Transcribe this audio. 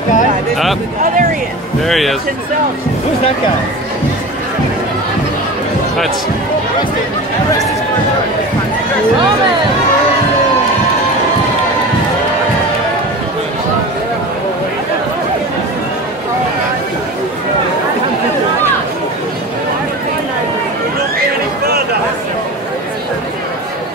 that guy? Up. Oh, there he is. There he is. Who's that guy? That's.